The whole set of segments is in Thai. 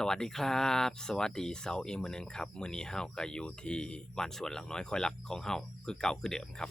สวัสดีครับ สวัสดีเสาเองมือหนึงครับ มือนี้เฮาก็อยู่ที่บ้านสวนหลังน้อยคอยหลักของเฮาคือเก่าคือเดิมครับ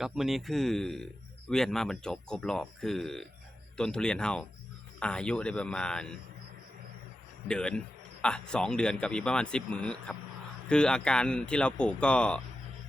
กับมือนี้คือเวียนมาบรรจบครบรอบคือต้นทุเรียนเฮาอายุได้ประมาณเดือนอะสองเดือนกับอีกประมาณ10มื้อครับ คืออาการที่เราปลูกก็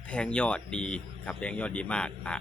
แทงยอดดีครับแทงยอดดีมากอะ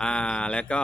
อ่าแล้วก็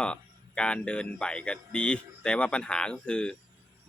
การเดินใบก็ดี แต่ว่าปัญหาก็คือ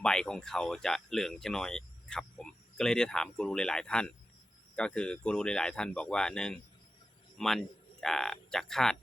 ใบของเขาจะเหลืองจะน้อยครับผมก็เลยได้ถามกูรูหลาย ๆ ท่าน ก็คือกูรูหลาย ๆ ท่านบอกว่าหนึ่งมันจะขาด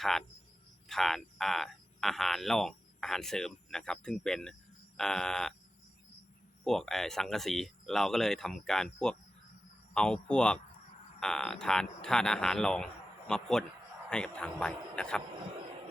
ขาดทานอาอาหารรองอาหารเสริมนะครับ ซึ่งเป็นพวกสังกะสีเราก็เลยทำการพวกเอาพวกาทานทานอาหารรองมาพ่นให้กับทางใบนะครับ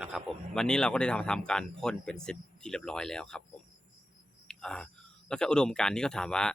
นะครับผมวันนี้เราก็ได้ทำทำการพ่นเป็นเสร็จที่เรียบร้อยแล้วครับผม อ่าแล้วก็อุดมการณ์ที่เขาถามว่า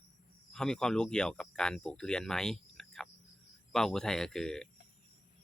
เขามีความรู้เกี่ยวกับการปลูกทุเรียนไหมนะครับเป้าผู้ไทยก็คือ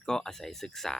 ก็อาศัยศึกษา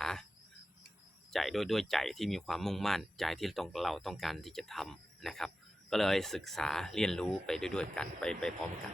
ใจด้วยด้วยใจที่มีความมุ่งมั่นใจที่ต้องเราต้องการที่จะทำนะครับ ก็เลยศึกษาเรียนรู้ไปด้วยด้วยกันไปไปพร้อมกัน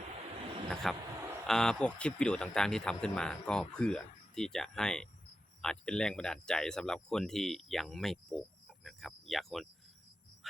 นะครับอาพวกคลิปวิดีโอต่างๆ ที่ทำขึ้นมาก็เพื่อที่จะให้อาจจะเป็นแรงบันดาลใจสำหรับคนที่ยังไม่ปลูกนะครับ อยากคน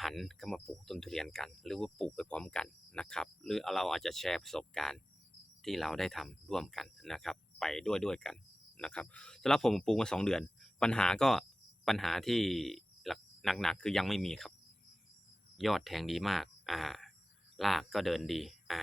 หันเข้ามาปลูกต้นทุเรียนกัน หรือว่าปลูกไปพร้อมกันนะครับ หรือเราอาจจะแชร์ประสบการณ์ที่เราได้ทำร่วมกันนะครับ ไปด้วยด้วยกันนะครับสำหรับผมปลูกมาสองเดือน ปัญหาก็ปัญหาที่หลักหนักๆคือยังไม่มีครับ ยอดแทงดีมากอ่ารากก็เดินดีอ่า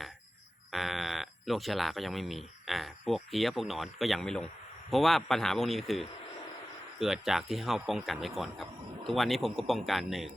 อ่าโรคเชื้อราก็ยังไม่มีอ่าพวกเพี้ยพวกหนอนก็ยังไม่ลง เพราะว่าปัญหาพวกนี้ก็คือ เกิดจากที่เราป้องกันไว้ก่อนครับ ทุกวันนี้ผมก็ป้องกันหนึ่ง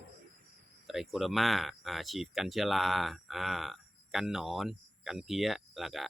ไตรโคโดมาอ่าฉีดกันเชื้อราอ่ากันหนอน กันเพี้ยแล้วก็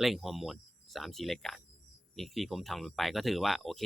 เร่งฮอร์โมนสามสี่รายการนี่ที่ผมทำลงไปก็ถือว่าโอเค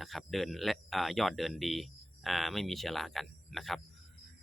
นะครับเดินและอ่ายอดเดินดีอ่าไม่มีเชื้อรากันนะครับ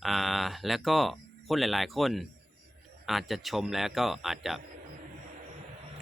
อ่าแล้วก็คนหลาย ๆ คนอาจจะชมแล้วก็อาจจะ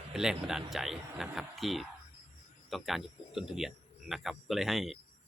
เป็นแรงบันดาลใจนะครับที่ต้องการจะปลูกต้นทุเรียนนะครับ ก็เลยให้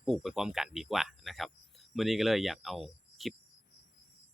ปลูกไปพร้อมกันดีกว่านะครับวันนี้ก็เลยอยากเอา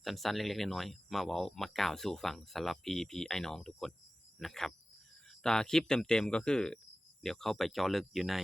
สั้นๆ เล็กๆ น้อยๆ มาเว้า มากล่าวสู่ฟังสำหรับพี่พี่ไอ้น้องทุกคนนะครับแตาคลิปเต็มๆ ก็คือ เดี๋ยวเข้าไปจอลึกอยู่ใน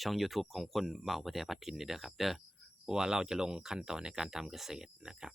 ช่อง YouTube ของคนเบาประเทศพัดถิ่นนี่เด้อครับเด้อเพราะว่าเราจะลงขั้นตอนในการทำเกษตรนะครับ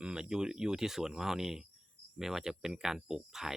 อืมอยู่อยู่ที่สวนของเรานี่ ไม่ว่าจะเป็นการปลูกไผ่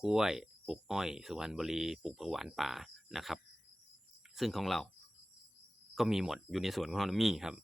กล้วย ปลูกอ้อย สุพรรณบุรี ปลูกผักหวานป่านะครับ ซึ่งของเราก็มีหมดอยู่ในสวนของเรามีครับ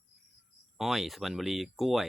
อ้อย สุพรรณบุรี กล้วย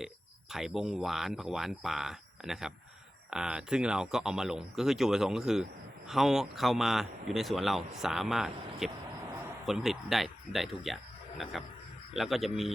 ไผ่บงหวานผักหวานป่านะครับอ่าซึ่งเราก็เอามาลงก็คือจุดประสงค์ก็คือเฮาเข้ามาอยู่ในสวนเราสามารถเก็บผลผลิตได้ได้ทุกอย่างนะครับ แล้วก็จะมี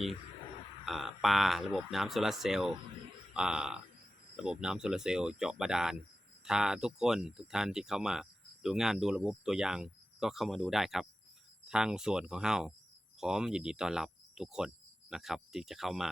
อ่าปลาระบบน้ำโซลาร์เซลล์อ่าระบบน้ำโซลาร์เซลล์เจาะบาดาลถ้าทุกคนทุกท่านที่เข้ามาดูงานดูระบบตัวอย่างก็เข้ามาดูได้ครับ ทางส่วนของเฮาพร้อมยินดีต้อนรับทุกคนนะครับ ที่จะเข้ามา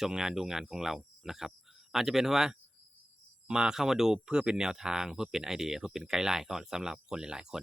ชมงานดูงานของเรานะครับ อาจจะเป็นเพราะว่ามาเข้ามาดูเพื่อเป็นแนวทางเพื่อเป็นไอเดีย เพื่อเป็นไกด์ไลน์ก่อนสำหรับคนหลาย ๆ คน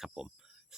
ครับผม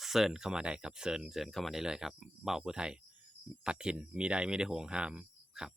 เซิร์นเข้ามาได้ครับเซิร์นเซิร์นเข้ามาได้เลยครับ เบ้าผู้ไทยปัดถิ่นมีได้ไม่ได้ห่วงห้ามครับ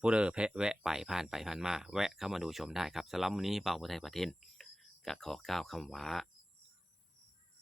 ผู้เดอแพะแวะไปผ่านไปผ่านมา แวะเข้ามาดูชมได้ครับสำหรับวันนี้เบ้าผู้ไทยปัดถิ่นก็ขอก้าวคำว่า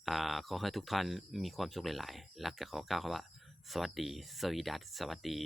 อ่าขอให้ทุกท่านมีความสุขหลายๆและก็ขอกล่าวคำว่า สวัสดี สวีดัสสวัสดี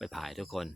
บ๊ายบายทุกคน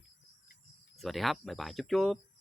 สวัสดีครับบายบายจุ๊บๆ